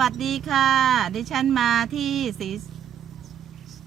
วัสดีค่ะ ดิฉันมาที่ศรี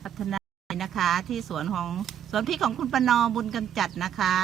พัฒนานะคะ ที่สวนของสวนพริกของคุณประนอมบุญกำจัดนะคะ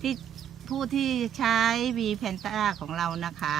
ที่ผู้ที่ใช้วีแพนต้าของเรานะคะ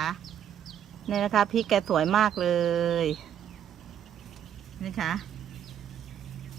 นี่นะคะพริกแกสวยมากเลยนี่ค่ะ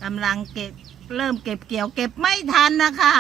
กำลังเก็บเริ่มเก็บเกี่ยวเก็บไม่ทันนะคะ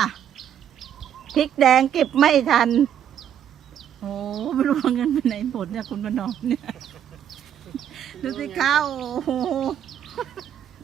พริกแดงเก็บไม่ทัน โอ้ไม่รู้ว่าเงินไปไหนหมดเนี่ยคุณประนอมเนี่ย ดูสิคะโอ้โห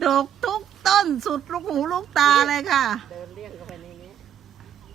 ดกทุกต้นสุดลูกหูลูกตาเลยค่ะ เดินเลี่ยงเข้าไปในนี้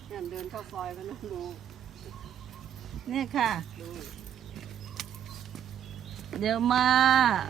เนี่ยเดินเข้าซอยไปนะดูเนี่ยค่ะ ดูเยอะมาก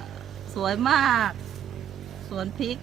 สวยมาก สวนพริก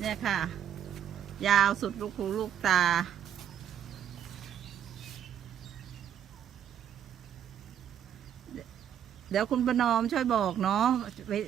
เนี่ยค่ะ ยาวสุดลูกหูลูกตา ดี๋ยวคุณประนอมช่วยบอกเนาะวิ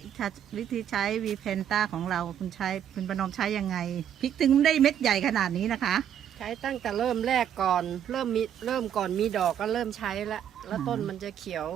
วิธีใช้วีเพนต้าของเราคุณใช้คุณประนอมใช้ยังไงพริกถึงได้เม็ดใหญ่ขนาดนี้นะคะ ใช้ตั้งแต่เริ่มแรกก่อน เริ่มมีเริ่มก่อนมีดอกก็เริ่มใช้ละแล้วต้นมันจะเขียว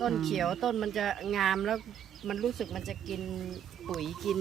ต้นอืมเขียวต้นมันจะงามแล้วมันรู้สึกมันจะกินปุ๋ยกิน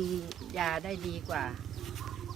ยาได้ดีกว่า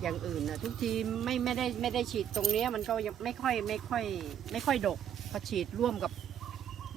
อย่างอื่นนะทุกทีไม่ไม่ได้ไม่ได้ฉีดตรงเนี้ยมันก็ยังไม่ค่อยไม่ค่อย ไม่ค่อยดกพอฉีดร่วมกับ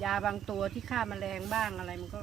ยาบางตัวที่ฆ่าแมลงบ้างอะไรมันก็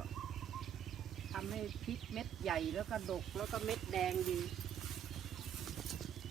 ทำให้พริกเม็ดใหญ่แล้วก็ดกแล้วก็เม็ดแดงดี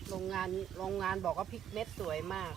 โรงงานโรงงานบอกว่าพริกเม็ดสวยมาก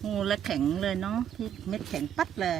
โอ้และแข็งเลยเนาะพริกเม็ดแข็งปัดเลย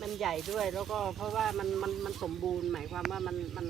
มันใหญ่ด้วยแล้วก็เพราะว่ามันมันมันสมบูรณ์หมายความว่ามันมัน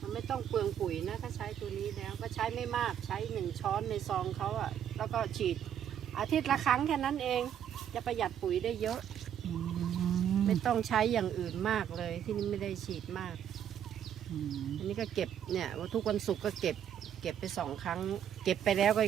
มันไม่ต้องเปลืองปุ๋ยนะ ถ้าใช้ตัวนี้แล้ว ก็ใช้ไม่มากใช้หนึ่งช้อนในซองเขาอะแล้วก็ฉีดอาทิตย์ละครั้งแค่นั้นเอง จะประหยัดปุ๋ยได้เยอะ อืมไม่ต้องใช้อย่างอื่นมากเลย ที่นี่ไม่ได้ฉีดมาก อืมอันนี้ก็เก็บเนี่ยว่าทุกวันศุกร์ก็เก็บ เก็บไปสองครั้ง เก็บไปแล้วก็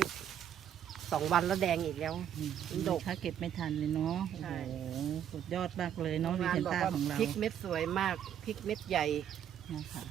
สองวันแล้วแดงอีกแล้วดกถ้าเก็บไม่ทันเลยเนาะใช่ โอ้โหสุดยอดมากเลยเนาะโรงวีงานเพนบอกต้าว่าของเราพริกเม็ดสวยมากพริกเม็ดใหญ่ นะคะ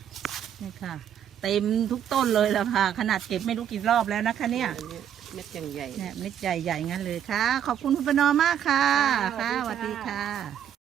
นี่ค่ะ เต็มทุกต้นเลยละค่ะ ขนาดเก็บไม่รู้กี่รอบแล้วนะคะเนี่ย อันี้ เม็ดอย่างใหญ่ เนี่ยเม็ดใหญ่ๆงั้นเลยค่ะ ขอบคุณคุณประนอมมากค่ะ ค่ะค่ะสสวัวัสสดีดีค่ะ ค่ะ